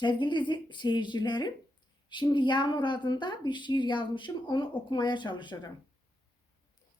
Sevgili seyircilerim, şimdi Yağmur adında bir şiir yazmışım, onu okumaya çalışırım.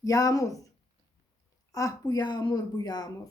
Yağmur, ah bu yağmur bu yağmur,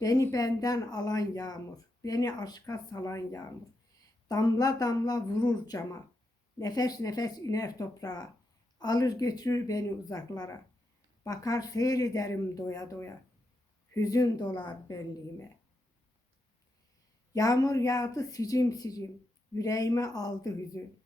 beni benden alan yağmur, beni aşka salan yağmur. Damla damla vurur cama, nefes nefes iner toprağa, alır götürür beni uzaklara. Bakar seyrederim doya doya, hüzün dolar benliğime. Yağmur yağdı sicim sicim, yüreğime aldı hüzün.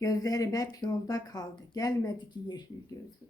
Gözlerim hep yolda kaldı, gelmedi ki yeşil gözlü.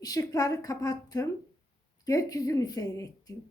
Işıkları kapattım, gökyüzünü seyrettim.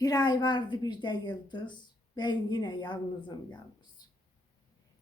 Bir ay vardı bir de yıldız, ben yine yalnızım yalnız.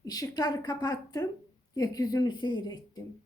Işıkları kapattım, gökyüzünü seyrettim.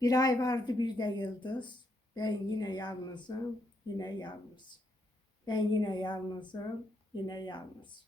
Bir ay vardı bir de yıldız, ben yine yalnızım, yine yalnız. Ben yine yalnızım, yine yalnız.